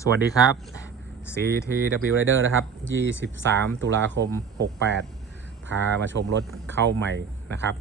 สวัสดีครับ CTW Rider นะครับ 23 ตุลาคม 68 พามาชมรถเข้าใหม่นะครับ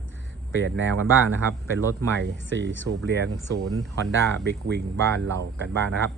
เปลี่ยนแนวกันบ้างนะครับ เป็นรถใหม่ 4 สูบเรียง0 Honda Big Wing บ้านเรากันบ้างนะครับ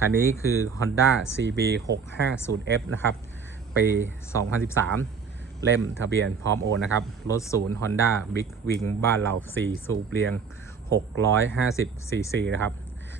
คันนี้คือ Honda CB 650F นะครับ ปี 2013 เล่มทะเบียนพร้อมโอนนะครับ รถศูนย์ Honda Big Wing บ้านเรา 4 สูบเรียง 650 cc นะครับ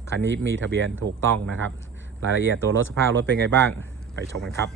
คันนี้มีทะเบียนถูกต้องนะครับ รายละเอียดตัวรถสภาพรถเป็นไงบ้าง ไปชมกันครับ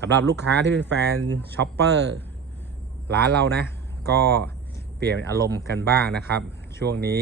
สำหรับลูกค้าที่เป็นแฟนช็อปเปอร์ร้านเรานะ ก็เปลี่ยนอารมณ์กันบ้างนะครับ ช่วงนี้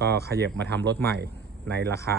ก็ขยับมาทำรถใหม่ในราคา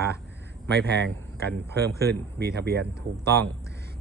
ไม่แพงกันเพิ่มขึ้น มีทะเบียนถูกต้อง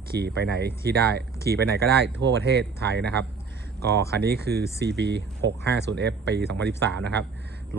ขี่ไปไหนที่ได้ขี่ไปไหนก็ได้ทั่วประเทศไทยนะครับ ก็คันนี้คือ CB 650F ปี 2013 นะครับ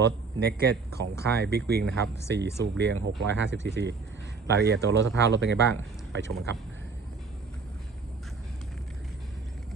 รถ Naked ของค่าย Big Wing นะครับ 4 สูบเรียง 650 cc รายละเอียดตัวรถสภาพรถเป็นไงบ้าง ไปชมกันครับ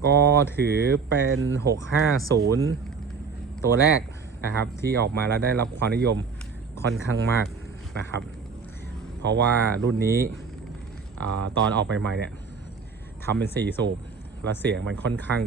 ก็ถือเป็น 650 ตัวแรกนะครับ ที่ออกมาแล้วได้รับความนิยมค่อนข้างมากนะครับ เพราะว่ารุ่นนี้อตอนออกใหม่ๆเนี่ยทำเป็น 4 สูบ แล้วเสียงมันค่อนข้าง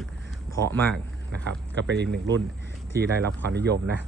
เพาะมากนะครับ ก็เป็นอีกหนึ่งรุ่นที่ได้รับความนิยมนะ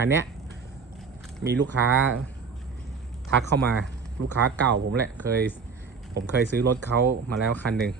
คันเนี้ยมีลูกค้าทักเข้ามาลูกค้าเก่าผมแหละเคย ผมเคยซื้อรถเขามาแล้วคันหนึ่ง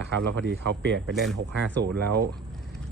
นะครับแล้วพอดีเขาเปลี่ยนไปเล่น 650 แล้ว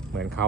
เหมือนเขา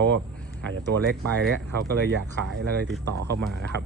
อาจจะตัวเล็กไปเนี่ยเขาก็เลยอยากขายแล้วเลยติดต่อเข้ามานะครับ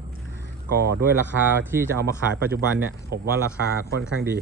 ก็ด้วยราคาที่จะเอามาขายปัจจุบันเนี่ย ผมว่าราคาค่อนข้างดี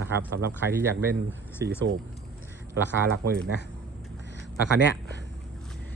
นะครับสำหรับใครที่อยากเล่น4สูบราคาหลักหมื่นนะราคาเนี้ย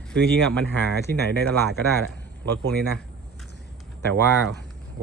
คือจริงๆอะมันหาที่ไหนในตลาดก็ได้แหละ รถพวกนี้นะ แต่ว่า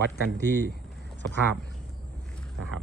วัดกันที่สภาพนะครับ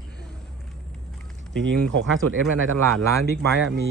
จริงๆ 650 S ในตลาดร้านบิ๊กไบค์มี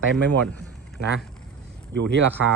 เต็มไปหมดนะ อยู่ที่ราคา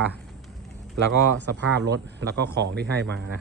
แล้วก็สภาพรถ แล้วก็ของที่ให้มานะ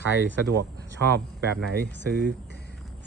ใครสะดวกชอบแบบไหนซื้อ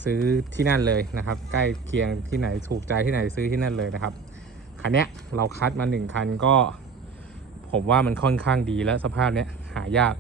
ซื้อที่นั่นเลยนะครับ ใกล้เคียงที่ไหนถูกใจที่ไหนซื้อที่นั่นเลยนะครับ คันเนี้ยเราคัดมาหนึ่งคันก็ ผมว่ามันค่อนข้างดีแล้วสภาพเนี้ยหายาก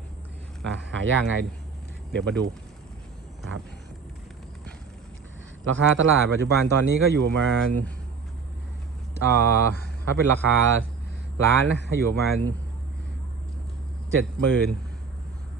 นะหายากไง เดี๋ยวมาดูนะครับราคาตลาดปัจจุบันตอนนี้ก็อยู่ประมาณเอ่อถ้าเป็นราคาร้านนะอยู่ประมาณเจ็ดหมื่น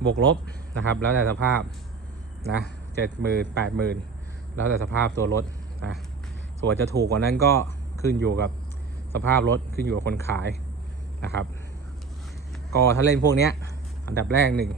บวกลบนะครับ แล้วแต่สภาพนะเจ็ดหมื่นแปดหมื่นแล้วแต่สภาพตัวรถนะส่วนจะถูกกว่านั้นก็ขึ้นอยู่กับสภาพรถขึ้นอยู่กับคนขายนะครับ ก็ถ้าเล่นพวกเนี้ย อันดับแรกหนึ่ง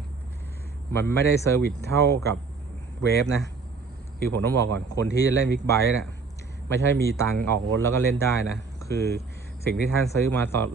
มันไม่ได้เซอร์วิสเท่ากับเวฟนะ คือผมต้องบอกก่อนคนที่จะเล่นบิ๊กไบค์เนี่ยไม่ใช่มีตังออกรถแล้วก็เล่นได้นะ คือสิ่งที่ท่านซื้อมาตอน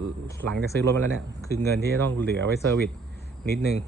หลังจากซื้อรถมาแล้วเนี่ย คือเงินที่จะต้องเหลือไว้เซอร์วิสนิดนึง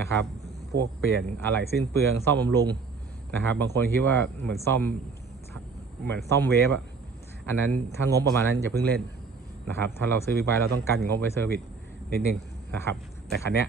นะครับ พวกเปลี่ยนอะไหล่สิ้นเปลืองซ่อมบำรุงนะครับ บางคนคิดว่าเหมือนซ่อมเหมือนซ่อมเวฟอะอันนั้นถ้างบประมาณนั้นอย่าเพิ่งเล่นนะครับ ถ้าเราซื้อบิ๊กไบค์เราต้องกันงบไว้เซอร์วิสนิดนึง นะครับ แต่คันเนี้ย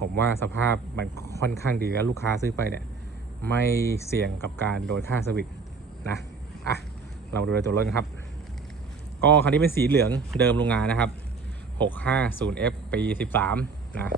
ผมว่าสภาพมันค่อนข้างดีแล้วลูกค้าซื้อไปเนี่ยไม่เสี่ยงกับการโดนค่าสวิตช์นะอะเราดูตัวรถกันครับ ก็คันนี้เป็นสีเหลืองเดิมโรงงานนะครับ 650F ปี 13 นะ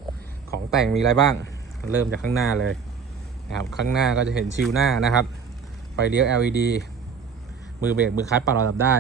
ของแต่งมีอะไรบ้าง เริ่มจากข้างหน้าเลยนะครับข้างหน้าก็จะเห็นชิวหน้านะครับ ไฟเลี้ยว LED มือเบรกมือคลัตช์ปรับระดับได้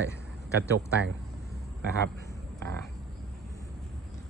กระจกแต่งนะครับ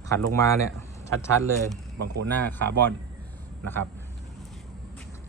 ขันลงมาเนี่ยชัดๆเลยบางโคหน้าคาร์บอนนะครับ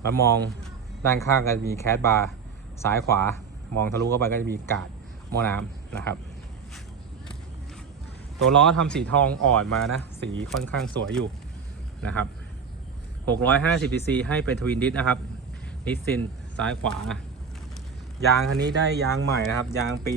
แล้วมองด้านข้างก็จะมีแคสบาร์ซ้ายขวามองทะลุเข้าไปก็จะมีกาดหม้อน้ำนะครับ ตัวล้อทำสีทองอ่อนมานะ สีค่อนข้างสวยอยู่นะครับ650 cc ให้เป็นทวินดิสนะครับ นิสซินซ้ายขวา ยางคันนี้ได้ยางใหม่นะครับ ยางปี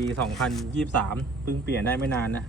2023เพิ่งเปลี่ยนได้ไม่นานนะ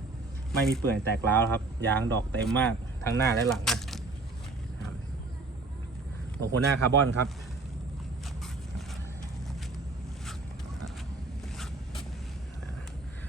ไม่มีเปื่อยแตกร้าวครับ ยางดอกเต็มมากทั้งหน้าและหลังนะครับโลโคหน้าคาร์บอนครับ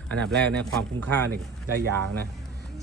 อันดับแรกเนี่ยความคุ้มค่าหนึ่งได้ยางนะ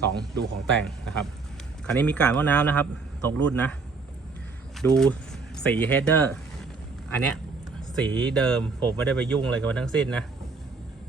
สองดูของแต่งนะครับ คันนี้มีการว่าน้ำนะครับตรงรุ่นนะ ดูสีเฮดเดอร์ อันเนี้ยสีเดิมผมไม่ได้ไปยุ่งอะไรกับมันทั้งสิ้นนะ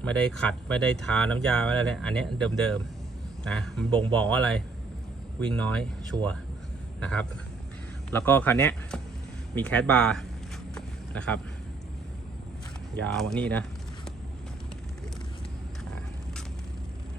ไม่ได้ขัดไม่ได้ทาน้ำยาอะไรเลยอันเนี้ยเดิมๆ นะมันบ่งบอกว่าอะไรวิ่งน้อยชัวร์นะครับ แล้วก็คันนี้มีแคสบาร์นะครับ ยาวอันนี้นะ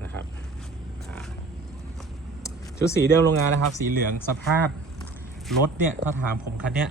นะครับชุดสีเดิมโรงงานนะครับ สีเหลืองสภาพรถเนี่ยถ้าถามผมคันเนี้ย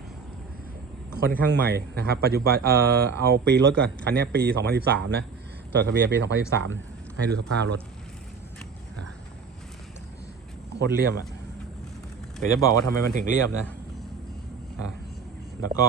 ค่อนข้างใหม่นะครับ ปัจจุบันเอ่อเอาปีรถก่อนคันนี้ปี 2013 นะจดทะเบียนปี 2013 ให้ดูสภาพรถ ตรเรียบอะเดี๋ยวจะบอกว่าทำไมมันถึงเรียบนะ อะ แล้วก็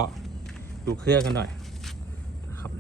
ดูเครื่องกันหน่อยครับ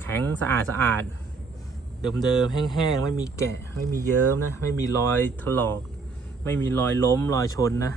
แข็งสะอาดสะอาด เดิมๆ แห้งๆ ไม่มีแกะ ไม่มีเยิ้มนะ ไม่มีรอยถลอก ไม่มีรอยล้มรอยชนนะ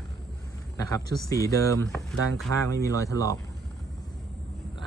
นะครับ ชุดสีเดิมด้านข้างไม่มีรอยถลอกอ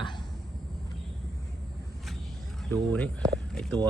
ดูนี่ไอตัว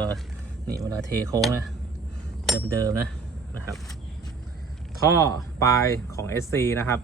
นี่เวลาเทโค้งนะ เดิมๆนะนะครับ ท่อปลายของ SC นะครับ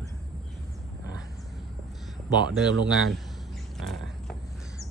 เบาะเดิมโรงงาน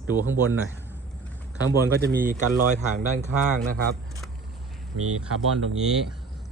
ดูข้างบนหน่อย ข้างบนก็จะมีกันรอยถางด้านข้างนะครับ มีคาร์บอนตรงนี้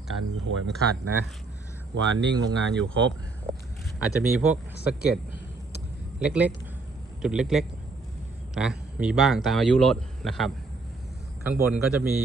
กันหัวมันขัดนะ วาร์นิ่งโรงงานอยู่ครบ อาจจะมีพวกสเก็ดเล็กๆ จุดเล็กๆนะ มีบ้างตามอายุรถนะครับ ข้างบนก็จะมี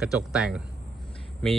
กระจกแต่ง มี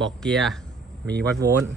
บอกเกียร์ มีวัดโวลต์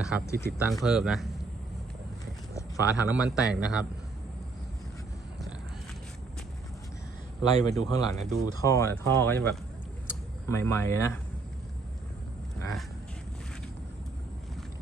นะครับ ที่ติดตั้งเพิ่มนะ ฝาถังน้ำมันแต่งนะครับ ไล่ไปดูข้างหลังนะดูท่อท่อก็จะแบบใหม่ๆนะอะ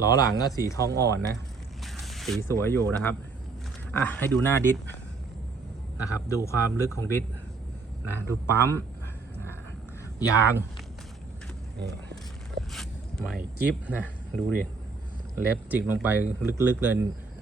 ล้อหลังก็สีทองอ่อนนะ สีสวยอยู่นะครับ อะ ให้ดูหน้าดิสนะครับ ดูความลึกของดิสนะ ดูปั๊มยางนี่ ใหม่จิ๊บนะ ดูดิ เล็บจิกลงไปลึกๆเลย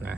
นะ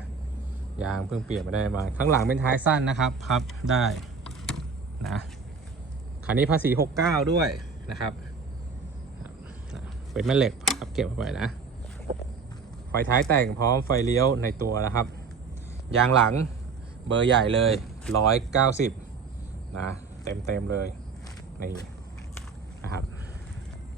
ยางเพิ่งเปลี่ยนมาได้มา ข้างหลังเป็นท้ายสั้นนะครับ พับได้นะคันนี้ภาษี 69 ด้วยนะครับ เป็นแม่เหล็กครับเก็บเอาไว้นะ ไฟท้ายแต่งพร้อมไฟเลี้ยวในตัวนะครับ ยางหลังเบอร์ใหญ่เลย 190 นะ เต็มเต็มๆเลย นี่นะครับ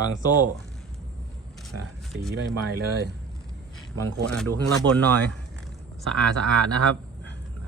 บางโซ่สีใหม่ๆเลย บางคนอะดูข้างระบนหน่อย สะอาดสะอาดนะครับ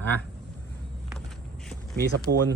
นะมีสปูล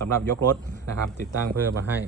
สำหรับยกรถนะครับ ติดตั้งเพิ่มมาให้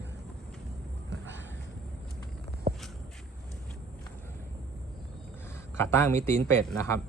ขาตั้งมีตีนเป็ดนะครับ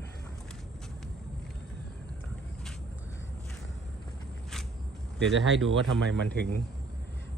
เดี๋ยวจะให้ดูว่าทำไมมันถึง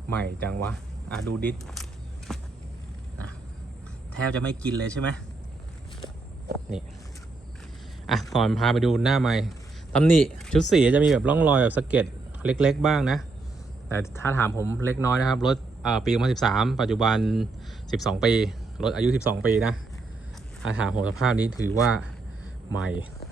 ใหม่จังวะ อะดูดิส บจะไม่กินเลยใช่ไหมนี่อะก่อนพาไปดูหน้าไม้ตำหนิชุดสีจะมีแบบร่องรอยแบบสะเก็ดเล็ก ๆ บ้างนะ แต่ถ้าถามผมเล็กน้อยนะครับรถอ่าปี2013 ปัจจุบัน 12 ปี รถอายุ 12 ปีนะถ้าถามผมสภาพนี้ถือว่าใหม่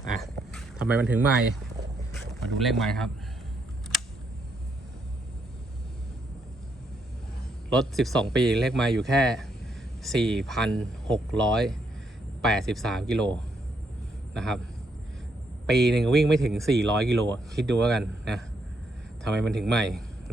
อะทำไมมันถึงใหม่ มาดูเลขใหม่ครับ รถ 12 ปีเลขไมล์อยู่แค่ 4,683 กิโลนะครับ ปีหนึ่งวิ่งไม่ถึง 400 กิโลคิดดูแล้วกันนะทำไมมันถึงใหม่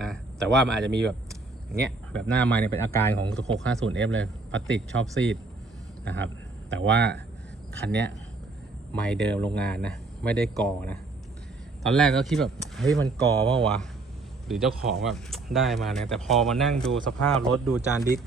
นะ แต่ว่ามันอาจจะมีแบบอย่างเงี้ยแบบหน้าไม้เนี่ยเป็นอาการของ 650F เลยพลาสติกชอบซีดนะครับ แต่ว่าคันเนี้ยไม้เดิมโรงงานนะ ไม่ได้ก่อนะ ตอนแรกก็คิดแบบเฮ้ยมันก่อป่าวะหรือเจ้าของแบบได้มาเนี่ยแต่พอมานั่งดูสภาพรถดูจานดิส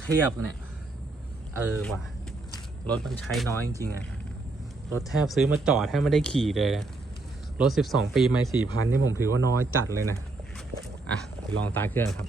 เทียบเนี่ย เออว่ะ รถมันใช้น้อยจริงๆอะรถแทบซื้อมาจอดแทบไม่ได้ขี่เลยนะ รถ 12 ปีไม่4,000 นี่ผมถือว่าน้อยจัดเลยนะ อะลองตาเครื่องครับ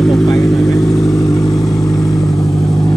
ระบบไฟกันหน่อยไหม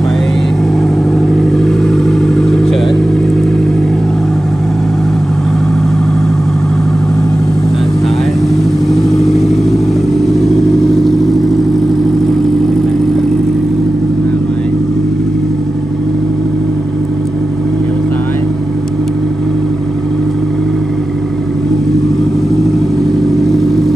ไฟ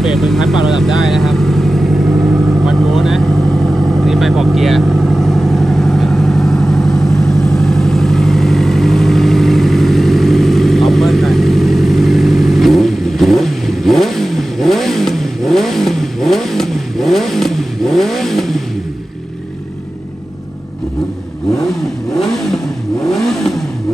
เบรกมือพัดปรับระดับได้นะครับ วันโม้นะอันนี่ไปบอกเกียร์เอาเบิ้ลหน่อยครับ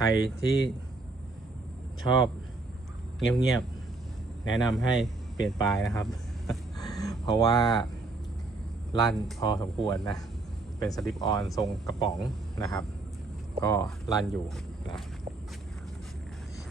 ใครที่ช อบเงียบๆ แนะนำให้เปลี่ยนปลายนะครับ เพราะว่าลั่นพอสมควรนะ เป็นสลิปออนทรงกระป๋องนะครับ ก็ลั่นอยู่นะ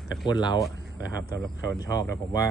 แต่โคตรเล้าอะนะครับสำหรับคนชอบนะผมว่า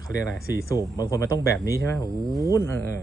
เขาเรียกอะไรสี่สูบบางคนมันต้องแบบนี้ใช่ไหมโอ้โหเออเออ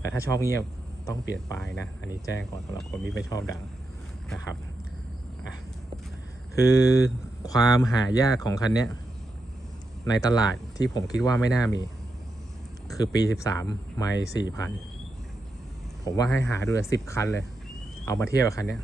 แต่ถ้าชอบเงียบต้องเปลี่ยนปลายนะ อันนี้แจ้งก่อนสำหรับคนที่ไม่ชอบดังนะครับ คือ ความหายากของคันนี้ในตลาดที่ผมคิดว่าไม่น่ามี คือปี 13 ไม่สี่พันผมว่าให้หาดูละสิบคันเลย เอามาเทียบกับคันนี้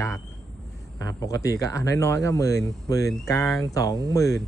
ยากนะครับปกติก็อะน้อยๆก็หมื่นหมื่นกลางสองหมื่น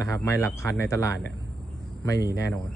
นะครับ ไม่หลักพันในตลาดเนี่ย ไม่มีแน่นอน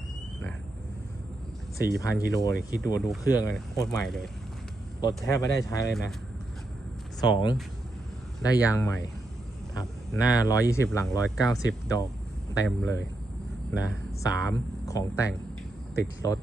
นะสี่พันกิโลเลยคิดดูดูเครื่องเลยโคตรใหม่เลยรถแทบไม่ได้ใช้เลยนะสองได้ยางใหม่ หน้า 120 หลัง 190 ดอกเต็มเลยนะสามของแต่งติดรถ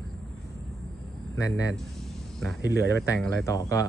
แน่นๆนะที่เหลือจะไปแต่งอะไรต่อก็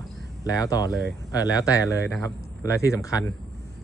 แล้วต่อเลยเออแล้วแต่เลยนะครับ และที่สำคัญ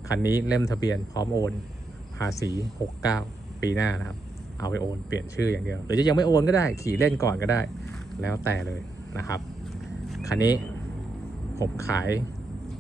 คันนี้เล่มทะเบียนพร้อมโอน ภาษี 69 ปีหน้านะครับ เอาไปโอนเปลี่ยนชื่ออย่างเดียว หรือจะยังไม่โอนก็ได้ขี่เล่นก่อนก็ได้ แล้วแต่เลยนะครับคันนี้ผมขาย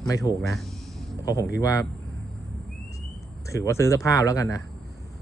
ไม่ถูกนะ เพราะผมคิดว่า ถือว่าซื้อสภาพแล้วกันนะ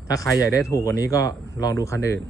ถ้าใครอยากได้ถูกกว่านี้ก็ลองดูคันอื่น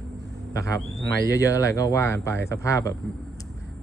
นะครับไม่เยอะๆอะไรก็ว่ากันไปสภาพแบบ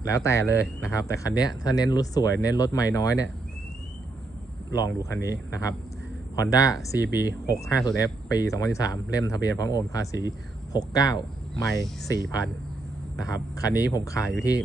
แล้วแต่เลยนะครับ แต่คันนี้ถ้าเน้นรถสวยเน้นรถไม่น้อยเนี่ย ลองดูคันนี้นะครับ Honda CB 650F ปี 2013 เล่มทะเบียนพร้อมโอนภาษี 69 ไม่4,000 นะครับ คันนี้ผมขายอยู่ที่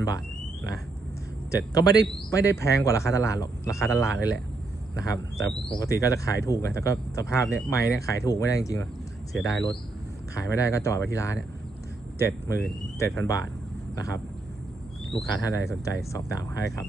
77,000 บาทนะเจ็ดก็ไม่ได้ไม่ได้แพงกว่าราคาตลาดหรอก ราคาตลาดเลยแหละ นะครับ แต่ปกติก็จะขายถูกไงแต่ก็สภาพเนี้ยไม่เนี่ยขายถูกไม่ได้จริงๆอะเสียดายรถ ขายไม่ได้ก็จอดไว้ที่ร้านเนี่ยเจ็ดหมื่นเจ็ดพันบาทนะครับ ลูกค้าท่านใดสนใจสอบถามให้ครับ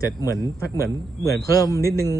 เจ็ดเหมือนเหมือนเหมือนเพิ่มนิดนึง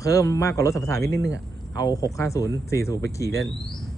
เพิ่มมากกว่ารถสัมปทานนิดนึงอะเอาหกห้าศูนย์สี่ศูนย์ไปขี่เล่น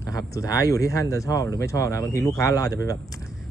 นะครับสุดท้ายอยู่ที่ท่านจะชอบหรือไม่ชอบนะบางทีลูกค้าเราอาจจะเป็นแบบ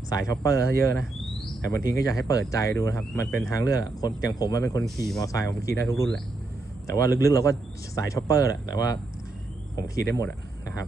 สายช็อปเปอร์เยอะนะแต่บางทีก็อยากให้เปิดใจดูนะครับ มันเป็นทางเลือกอะคนอย่างผมมันเป็นคนขี่มอเตอร์ไซค์ผมขี่ได้ทุกรุ่นแหละ แต่ว่าลึกๆเราก็สายช็อปเปอร์แหละแต่ว่าผมขี่ได้หมดอะนะครับ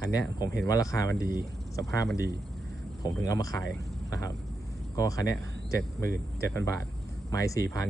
อันเนี้ยผมเห็นว่าราคามันดี สภาพมันดี ผมถึงเอามาขายนะครับ ก็คันเนี้ยเจ็ดหมื่นเจ็ดพันบาท ไม่สี่พัน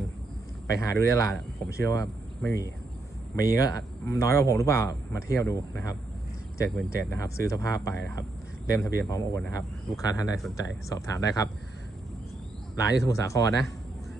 ไปหาดูตลาดผมเชื่อว่าไม่มีมีก็น้อยกว่าผมหรือเปล่ามาเทียบดูนะครับเจ็ดหมื่นเจ็ดนะครับ ซื้อสภาพไปนะครับเล่มทะเบียนพร้อมโอนนะครับ ลูกค้าท่านใดสนใจสอบถามได้ครับร้านอยู่สมุทรสาครนะ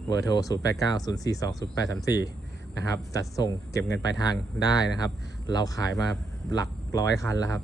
เบอร์โทร 0 8 9 0 4 2 0 8 3 4 นะครับจัดส่งเก็บเงินปลายทางได้นะครับ เราขายมาหลักร้อยคันแล้วครับ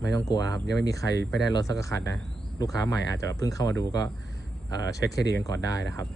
ไม่ต้องกลัวครับ ยังไม่มีใครไม่ได้รถสักคันนะ ลูกค้าใหม่อาจจะเพิ่งเข้ามาดูก็เเช็คเครดิตกันก่อนได้นะครับ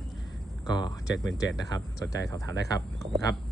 ก็ 77,000นะครับ สนใจสอบถามได้ครับ ขอบคุณครับ